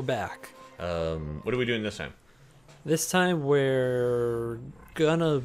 we're back. Um, what are we doing this time? This time we're gonna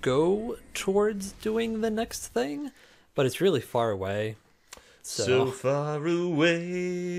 go towards doing the next thing, but it's really far away. So, So, far away.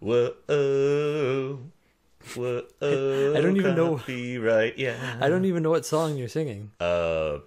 Whoa. Whoa. I don't even know- Copyright, yeah. I don't even know what song you're singing. Uh,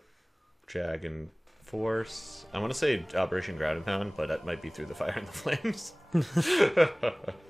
Dragon Force. I want to say Operation Ground and Pound, but that might be Through the Fire and the Flames.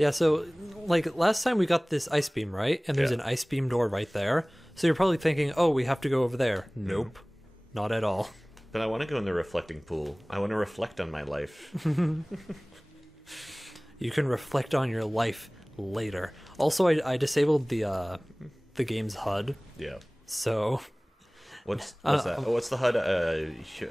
Yeah, so like last time we got this ice beam, right? And there's Yeah. an ice beam door right there. So you're probably thinking, "Oh, we have to go over there." Nope. Not at all. But I want to go in the reflecting pool. I want to reflect on my life. You can reflect on your life later. Also, I, I disabled the uh the game's HUD. Yeah. So What's what's Uh, that? Oh, what's the HUD? Uh,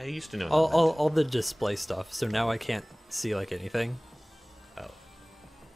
I used to know. all, all all the display stuff. So now I can't see like anything.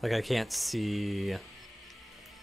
Like I can't see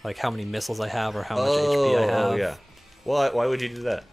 like how many missiles I have or how much oh, HP I have oh, yeah. Why? Why would you do that?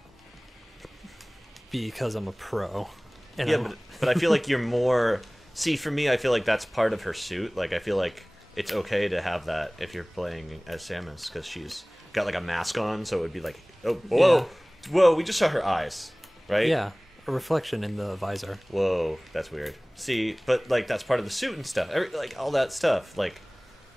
because I'm a pro. And yeah, but, but I feel like you're more. See, for me, I feel like that's part of her suit. Like, I feel like it's okay to have that if you're playing as Samus because she's got like a mask on, so it would be like, oh, whoa, whoa, we just saw her eyes, right? yeah, a reflection in the visor. Whoa, that's weird. See, but like that's part of the suit and stuff. Every, like all that stuff. Like,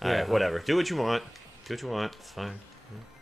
all right, whatever. Do what you want. Do what you want. It's fine.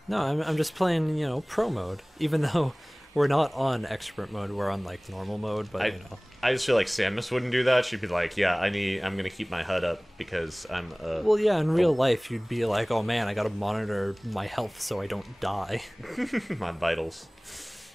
No, I'm I'm just playing, you know, pro mode. Even though we're not on expert mode, we're on like normal mode, but I, you know. I just feel like Samus wouldn't do that. She'd be like, "Yeah, I need. I'm gonna keep my HUD up because I'm uh, Well, yeah, in real life, you'd be like, "Oh man, I got to monitor my health so I don't die." my vitals."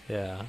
yeah.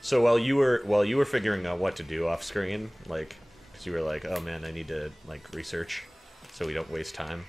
So while you were while you were figuring out what to do off screen, like, because you were like, "Oh man, I need to like research, so we don't waste time."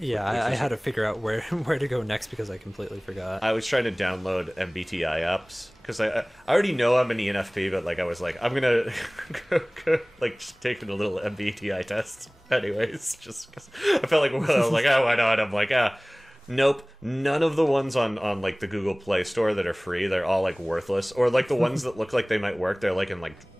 Yeah, I, I had to figure out where where to go next because I completely forgot. I was trying to download MBTI apps because I I already know I'm an ENFP, but like I was like, I'm gonna go, go, like just taking a little MBTI test, anyways, just 'cause I felt like well, I was like, oh, why not? I'm like, ah. Nope, none of the ones on on like the Google Play Store that are free, they're all like worthless. Or like the ones that look like they might work, they're like in like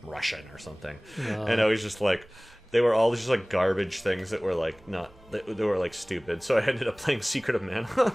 Russian or something. And I was just like, they were all just like garbage things that were like not they, they were like stupid. So I ended up playing Secret of Mana,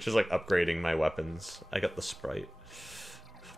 just like upgrading my weapons. I got the sprite.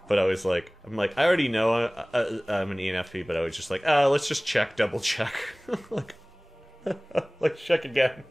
But I was like, I'm like, I already know I, I, I'm an ENFP, but I was just like, ah, let's just check, double check, like, let's check again.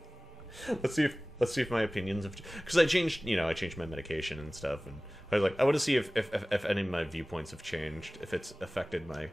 Let's see if let's see if my opinions have because I changed, you know, I changed my medication and stuff, and I was like, I want to see if, if if any of my viewpoints have changed, if it's affected my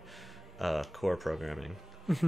uh, core programming.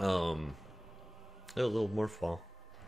um, a little more fall.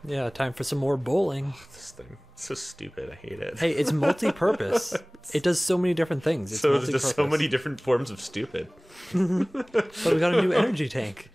yeah, time for some more bowling. This thing, so stupid. I hate it. Hey, it's multi-purpose. it does so many different things. It's so there's so many different forms of stupid. But we got a new energy tank.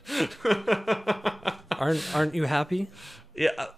Aren't aren't you happy? Yeah, uh,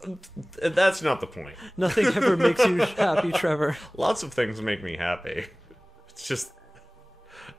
that's not the point. Nothing ever makes you happy, Trevor. Lots of things make me happy. It's just,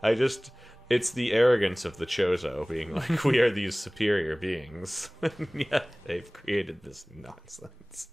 I just, it's the arrogance of the Chozo being like, we are these superior beings. and yet they've created this nonsense.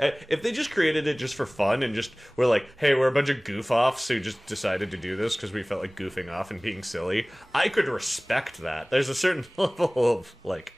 Uh, If they just created it just for fun and just were like, hey, we're a bunch of goof offs who just decided to do this because we felt like goofing off and being silly, I could respect that. There's a certain level of like,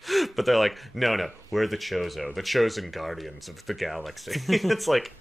but they're like, no, no, we're the Chozo, the chosen guardians of the galaxy. it's like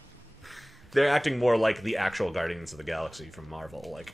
they're acting more like the actual Guardians of the Galaxy from Marvel. Like,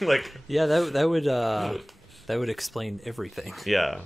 like Yeah, that that would uh, that would explain everything. yeah,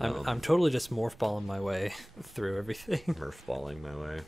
I'm Um, I'm totally just morph balling my way through everything. Murph balling my way.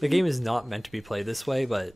The game is not meant to be played this way, but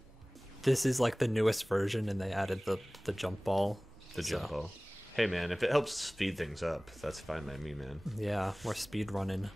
this is like the newest version, and they added the the jump ball. The So, jump ball. Hey man, if it helps speed things up, that's fine by me, man. Yeah, more speed running.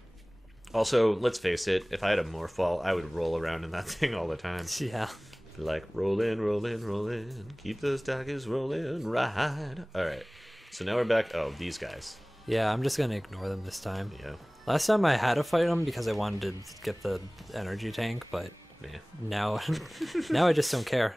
Also, let's face it, if I had a morph I would roll around in that thing all the time. Yeah. Like roll in, roll in, roll in, keep those daggers rolling, ride. All right, so now we're back. Oh, these guys. Yeah, I'm just gonna ignore them this time. Yeah, Last time I had to fight them because I wanted to get the energy tank, but yeah. now now I just don't care.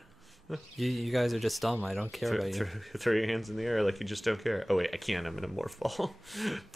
You you guys are just dumb. I don't care Throw, about you. throw, throw your hands in the air like you just don't care. Oh wait, I can't. I'm in a morph ball.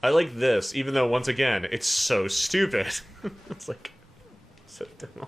I like this, even though once again it's so stupid. it's like so dumb.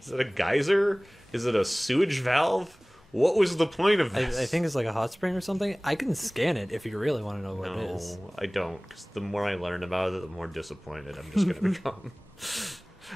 Is it a geyser? Is it a sewage valve? what was the point of I, this? I think it's like a hot spring or something. I can scan it if you really want to know what it is. No, I don't. Because the more I learn about it, the more disappointed I'm just gonna become.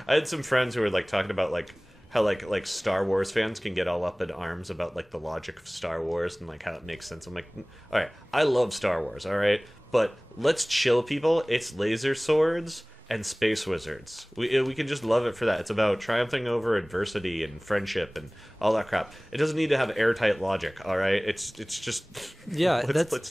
I had some friends who were like talking about like how like like Star Wars fans can get all up in arms about like the logic of Star Wars and like how it makes sense. I'm like, "Mm, all right, I love Star Wars, all right, but let's chill, people. It's laser swords and space wizards. We we can just love it for that. It's about triumphing over adversity and friendship and all that crap. It doesn't need to have airtight logic, all right. It's it's just Yeah, let's, that's- let's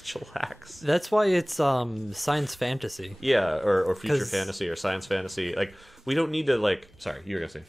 chillax. That's why it's um science fantasy. Yeah, or, or future fantasy or science fantasy. Like we don't need to like. Sorry, you were gonna say.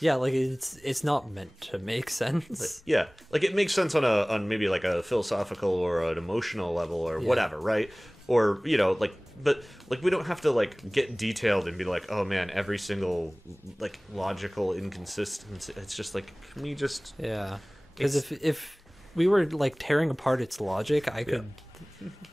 Yeah, like it's it's not meant to make sense. Yeah, like it makes sense on a on maybe like a philosophical or an emotional level or Yeah. whatever, right? Or you know, like, but like we don't have to like get detailed and be like, oh man, every single like logical inconsistency. It's just like, can we just? Yeah, because if if we were like tearing apart its logic, I could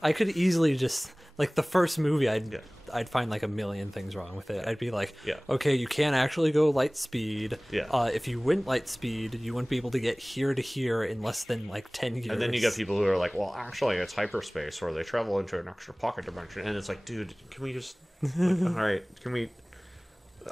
I could easily just like the first movie I'd Yeah. I'd find like a million things wrong with it. I'd be like, Yeah. okay, you can't actually go light speed. Yeah. Uh, if you went light speed, you wouldn't be able to get here to here in less than like ten years. And then you got people who are like, well, actually, it's hyperspace, or they travel into an extra pocket dimension, and it's like, dude, can we just? Like, all right, can we?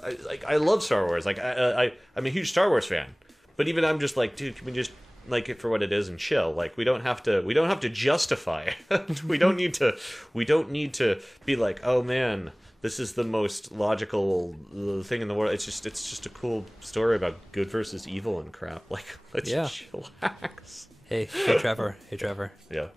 I, like, I love Star Wars. Like, I, I, I'm a huge Star Wars fan, but even I'm just like, dude, can we just like it for what it is and chill? Like, we don't have to, we don't have to justify. it. we don't need to, we don't need to be like, oh man. This is the most logical uh, thing in the world. It's just, it's just a cool story about good versus evil and crap. Like, let's Yeah. chillax. Hey, hey Trevor, hey Trevor, Yeah.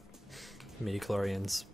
midichlorians.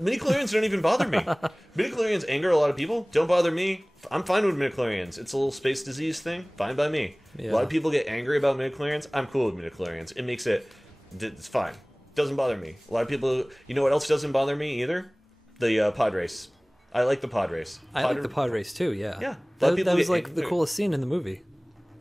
Midichlorians don't even bother me. Midichlorians anger a lot of people. Don't bother me. I'm fine with midichlorians. It's a little space disease thing. Fine by me. A lot of people get angry about midichlorians. I'm cool with midichlorians. It makes it. It's fine. Doesn't bother me. A lot of people. You know what else doesn't bother me either? The uh, pod race. I like the pod race. I Pod- like the pod race too. Yeah, Yeah, a lot of that, that was like the coolest scene in the movie.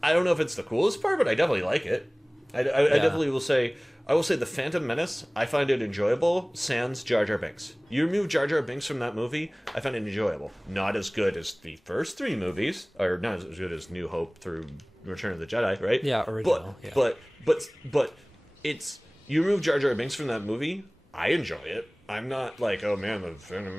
I don't know if it's the coolest part, but I definitely like it. I, I, I definitely will say. I will say the Phantom Menace. I find it enjoyable. Sans Jar Jar Binks. You remove Jar Jar Binks from that movie, I find it enjoyable. Not as good as the first three movies, or not as good as New Hope through Return of the Jedi, right? Yeah, original, But yeah. but but but it's you remove Jar Jar Binks from that movie. I enjoy it. I'm not like, oh man, the Phantom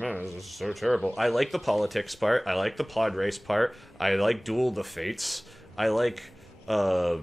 Menace is so terrible. I like the politics part. I like the pod race part. I like Duel the Fates. I like uh,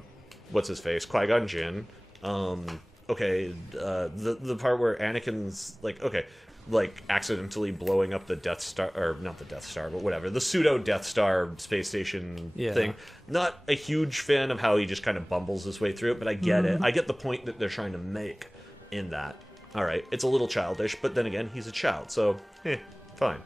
what's his face, Qui Gon Jinn. Um, okay, uh, the the part where Anakin's like, okay, like accidentally blowing up the Death Star, or not the Death Star, but whatever, the pseudo Death Star space station Yeah. thing. Not a huge fan of how he just kind of bumbles his way through it, but I get it. I get the point that they're trying to make in that. All right, it's a little childish, but then again, he's a child, so eh, fine.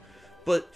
But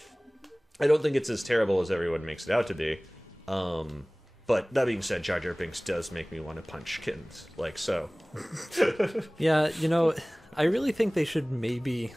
I don't think it's as terrible as everyone makes it out to be. Um, but that being said, Jar Jar Binks does make me want to punch kittens, like so. Yeah, you know, I really think they should maybe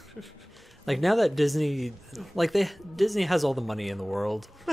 like now that Disney like they Disney has all the money in the world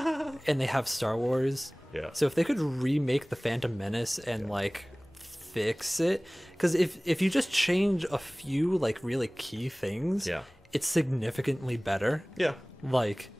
and they have Star Wars. Yeah. So if they could remake the Phantom Menace and like fix it cuz if if you just change a few like really key things, Yeah. it's significantly better. Yeah. Like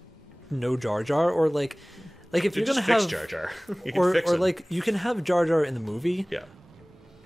no Jar Jar or like like if Dude, you're just going fix to have Jar Jar. or fix or him. like you can have Jar Jar in the movie, yeah.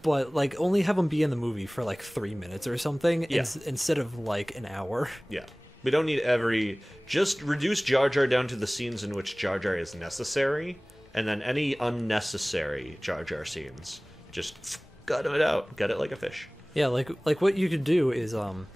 but like only have him be in the movie for like three minutes or something Yeah. ins- instead of like an hour. Yeah. We don't need every. Just reduce Jar Jar down to the scenes in which Jar Jar is necessary, and then any unnecessary Jar Jar scenes, just gut it out. Gut it like a fish. Yeah, like like what you could do is um,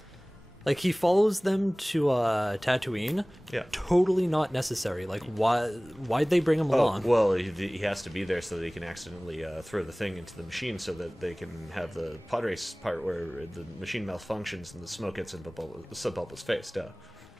like he follows them to uh Tatooine. Yeah. Totally not necessary. Like why why'd they bring him Oh, along? well, he, he has to be there so that he can accidentally uh, throw the thing into the machine so that they can have the pod race part where the machine malfunctions and the smoke gets in Bubble- Sebulba's face, duh.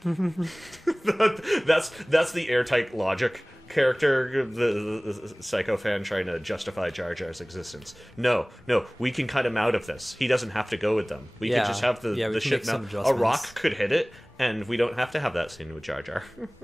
That- that's that's the airtight logic character, the, the, the psycho fan trying to justify Jar Jar's existence. No, no, we can cut him out of this. He doesn't have to go with them. We Yeah. could just have the, Yeah, the ship mount. A rock could hit it, and we don't have to have that scene with Jar Jar.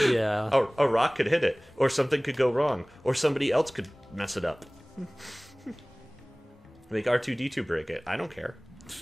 yeah. a, a rock could hit it, or something could go wrong, or somebody else could mess it up. Make R two D two break it. I don't care.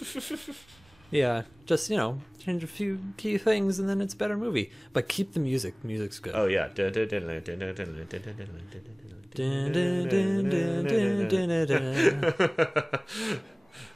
Yeah, just you know, change a few key things and then it's a better movie. But keep the music. Music's good. Oh yeah.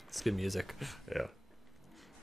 It's good music. Yeah.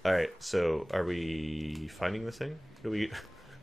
All right. So, are we finding the thing? Do we?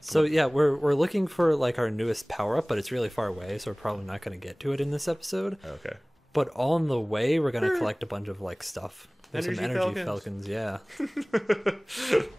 So yeah, we're we're looking for like our newest power up, but it's really far away, so we're probably not going to get to it in this episode. Okay. But on the way, we're going to collect a bunch of like stuff. There's some Energy energy falcons. falcons, yeah.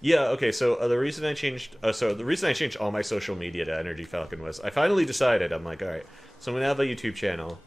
Yeah. Okay. So uh, the reason I changed, uh, so the reason I changed all my social media to Energy Falcon was I finally decided I'm like, all right, so I'm gonna have a YouTube channel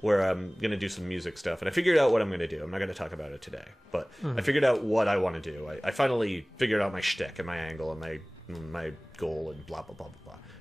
where I'm gonna do some music stuff, and I figured out what I'm gonna do. I'm not gonna talk about it today, but I figured out what I want to do. I, I finally figured out my shtick and my angle and my my goal and blah blah blah blah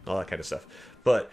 blah, all that kind of stuff. But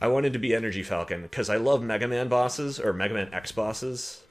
I wanted to be Energy Falcon because I love Mega Man bosses or Mega Man X bosses,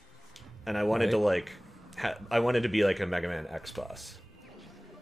and I wanted Right. to like, ha- I wanted to be like a Mega Man X boss.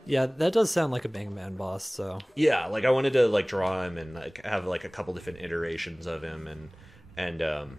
Yeah, that does sound like a Mega Man boss, so Yeah, like I wanted to like draw him and like have like a couple different iterations of him and and um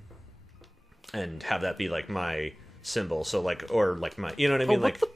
and have that be like my symbol. So like or like my you know what I mean? what like the-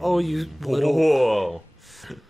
Oh, you little whoa.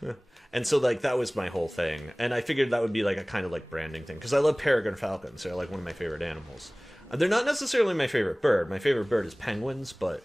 and so like that was my whole thing, and I figured that would be like a kind of like branding thing because I love peregrine falcons. They're like one of my favorite animals. Uh, They're not necessarily my favorite bird. My favorite bird is penguins, but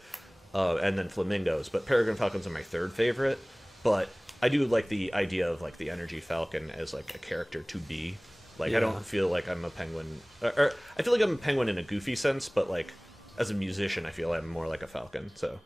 uh, and then flamingos. But peregrine falcons are my third favorite. But I do like the idea of like the energy falcon as like a character to be. Like I don't feel like I'm a penguin, or, or I feel like I'm a penguin in a goofy sense, but like as a musician, I feel I'm more like a falcon. So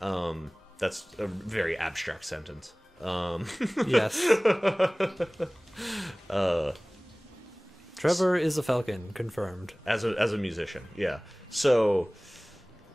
um, that's a very abstract sentence. Um, yes. Trevor is a falcon, confirmed. as a as a musician, yeah. So,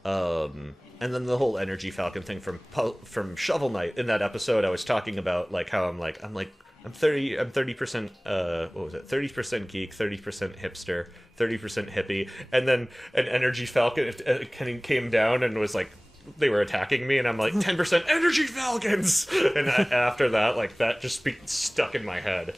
um, and then the whole energy falcon thing from from Shovel Knight. In that episode, I was talking about like how I'm like I'm like I'm thirty I'm thirty percent uh what was it? Thirty percent geek thirty percent hipster thirty percent hippie. And then an energy falcon uh, came- down and was like they were attacking me and I'm like ten percent energy falcons! And I, after that like that just be stuck in my head.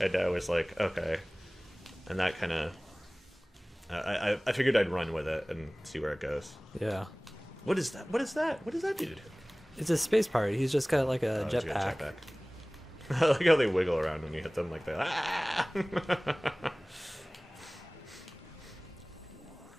And I was like okay and that kind of I, I I figured I'd run with it and see where it goes. Yeah. What is that? What is that? What does that dude? It's a space pirate. He's just got like a Oh, it's got a jetpack. I like how they wiggle around when you hit them like that. Ah!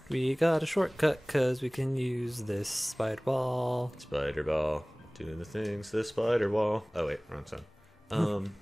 We got a shortcut because we can use this spider ball. Spider ball doing the things. The spider ball. Oh wait, wrong song. Um,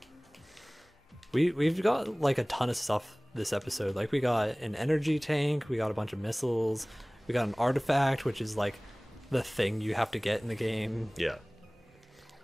We we've got like a ton of stuff this episode. Like we got an energy tank, we got a bunch of missiles, we got an artifact, which is like the thing you have to get in the game. yeah.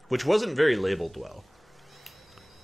Which wasn't very labeled well.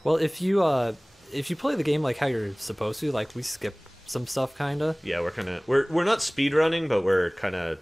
Well, if you uh if you play the game like how you're supposed to, like we skip some stuff kinda. Yeah, we're kind of we're we're not speed running, but we're kind of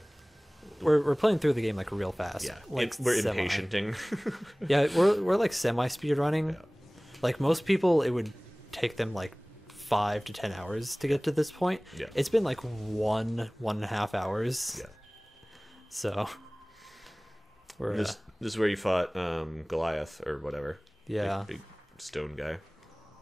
We're we're playing through the game like real fast. yeah. like we're semi. impatienting. Yeah, we're we're like semi speed running. Yeah. Like most people, it would take them like five to ten hours to get to this point. Yeah. It's been like one one and a half hours. yeah. So we're This uh, this is where you fought um, Goliath or whatever. Yeah Big, stone guy.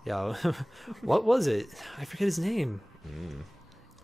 yeah. what was it? I forget his name. Mm.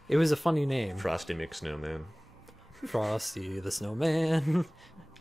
It was a funny name. Frosty McSnowman. Frosty the Snowman.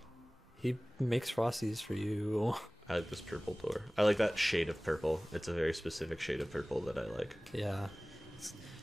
he makes frosties for you. I like this purple door. I like that shade of purple. It's a very specific shade of purple that I like. Yeah.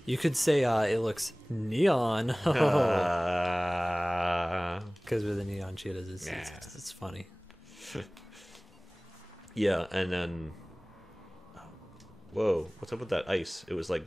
You could say uh, it looks neon. Uh, Because with the neon cheetahs, it's, Nah. it's, it's funny. yeah, and then. Whoa, what's up with that ice? It was like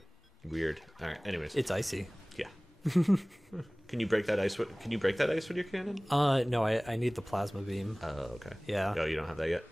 weird. All right. Anyways, It's icy. yeah. can you break that ice? With, can you break that ice with your cannon? Uh, no, I, I need the plasma beam. Oh, okay. Yeah. Oh, you don't have that yet.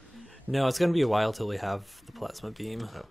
No, it's gonna be a while till we have the plasma beam. Oh.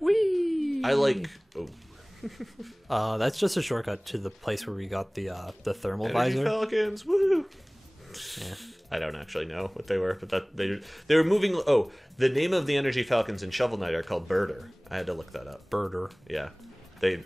Whee! I like. Oh, Uh, that's just a shortcut to the place where we got the uh the thermal Energy visor. Falcons. Woo! Yeah. I don't actually know what they were, but that they they were moving. Oh, the name of the Energy Falcons in Shovel Knight are called Birder. I had to look that up. Birder. Yeah, they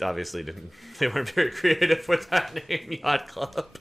obviously didn't. They weren't very creative with that name, Yacht Club.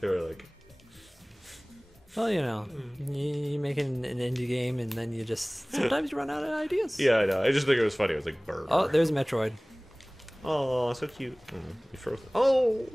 they were like, Well, you know, Hmm. you, you make an, an indie game and then you just sometimes you run out of ideas. yeah, I know. I just think it was funny. It was like Birder. Oh, there's Metroid oh, so cute. Mm, you froze. Oh,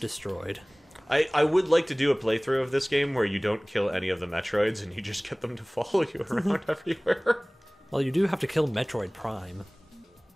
destroyed. I, I would like to do a playthrough of this game where you don't kill any of the Metroids and you just get them to follow you around everywhere. Well, you do have to kill Metroid Prime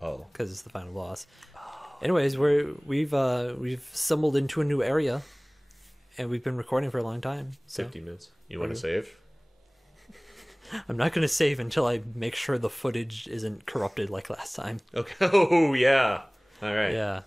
Oh. because it's the final boss. Anyways, we're we've uh we've stumbled into a new area, and we've been recording for a long time. So 50 minutes. You want to save? I'm not gonna save until I make sure the footage isn't corrupted like last time. Okay. Oh, yeah. All right. Yeah.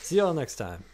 See y'all next time.